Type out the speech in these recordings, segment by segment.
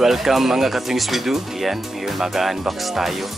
Welcome mga katwings we do. Yan, ngayon mag-unbox tayo.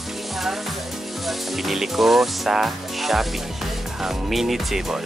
Binili ko sa Shopee, ang mini table.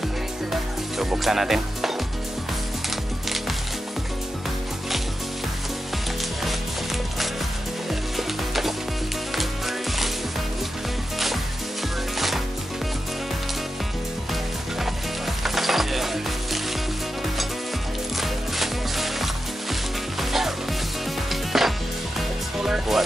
So, buksan natin.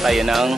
Tayo ng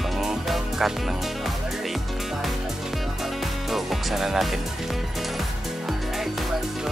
pang-cut ng tape. So, buksan na natin. Alright, so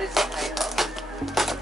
let's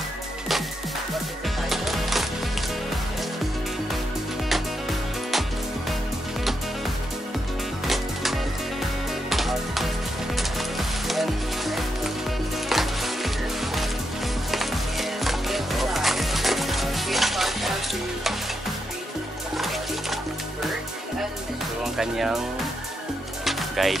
guide.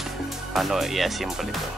Paano i-assemble ito.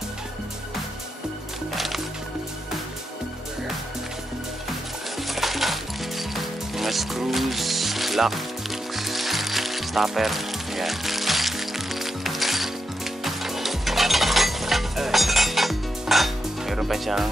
Mga screws, lock, stopper. Yan. Meron pa siyang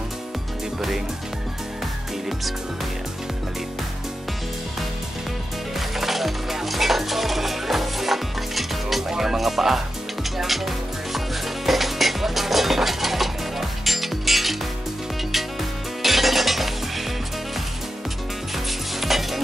libreng Phillips screw. Yan. Maliit. So, kanyang mga paa. Yung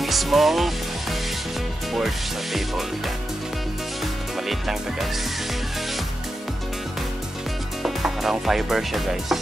mismong board sa table. Yan. Maliit lang ito guys. Parang fiber siya guys.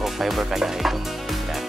O fiber kaya ito. Yan.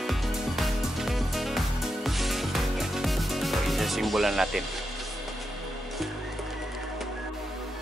So isa-simbolan natin.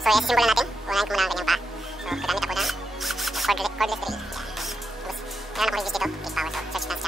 So, yes, simbolo natin. Unahin ko muna ang kanyang paa. So, gagamit ako ng cordless, cordless drill. Tapos, meron akong reviews dito. Big power. So, search lang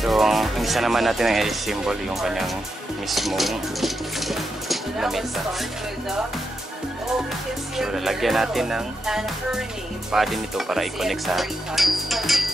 So, ang, isa naman natin ang i-symbol yung kanyang mismong lamesa. So, lalagyan natin ng padi nito para i-connect sa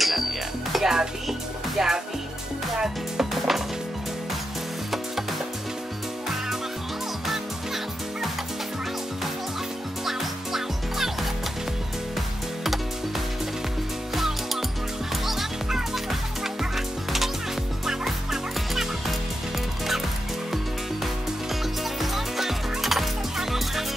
bilang. Yan. Gabby, Gabby, Gabby.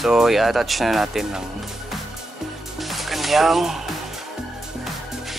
So, i-attach na natin ng kanyang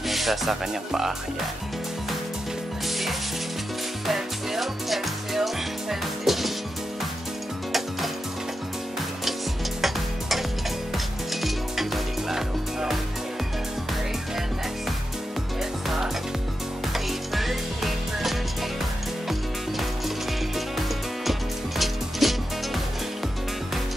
mesa sa kanyang paa. Yan.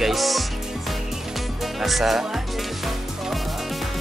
Guys. Nasa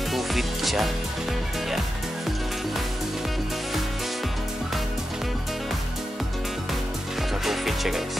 2 feet siya. Yan. Nasa 2 feet siya guys.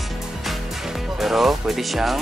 Pero pwede siyang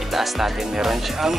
itaas natin. Meron siyang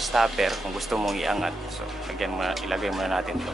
stopper kung gusto mong iangat. So, mo, ilagay muna natin to.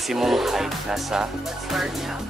Maximum height nasa Let's start now.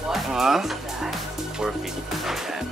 What is that? 4 feet. Ayan.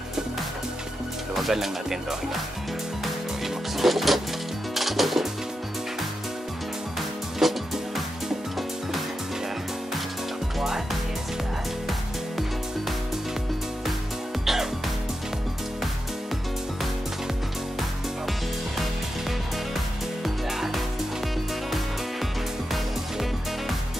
Luwagan lang natin to. So, i-maximum.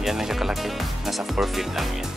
Yan. Lang siya kalaki. Nasa 4 feet lang yan.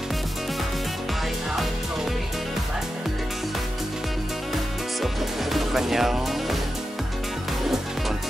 So, ito kanyang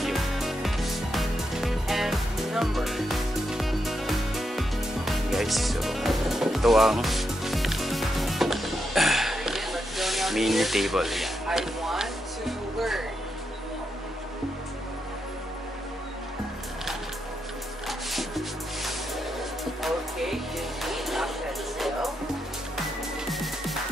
view. and. Guys, so, ito ang mini table. Yan.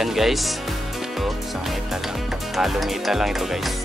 Ayan guys, ito sa metal lang. Halo metal lang ito guys.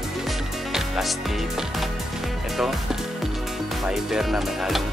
Plastic. Ito, fiber na may halong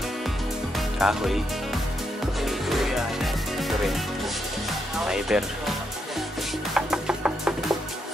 kahoy. Ito rin, fiber.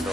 So,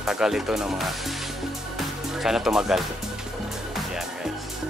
tatagal ito ng mga sana tumagal. Ayan guys.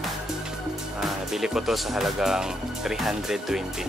Ah, nabili ko to sa halagang 320.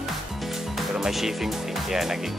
Pero may shipping fee, kaya naging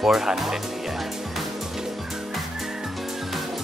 400. Yan.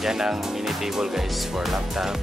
Yan ang mini table guys for laptop.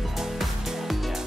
Yan.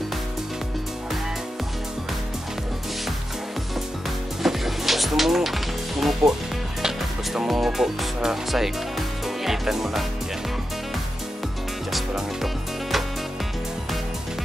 Gusto mo umupo. Gusto mo umupo sa sahig. So, ilitan mo lang. Yan. Adjust mo lang ito.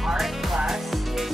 Art class is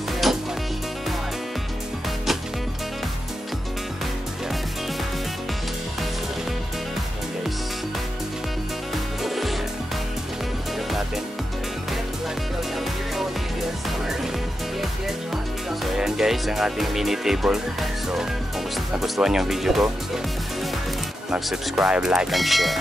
guys, ang ating mini table. So kung nagustuhan yung video ko, so mag-subscribe, like, and share.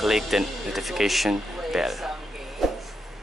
Click the notification bell.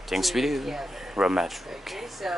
Thanks video, Romatric. Okay, so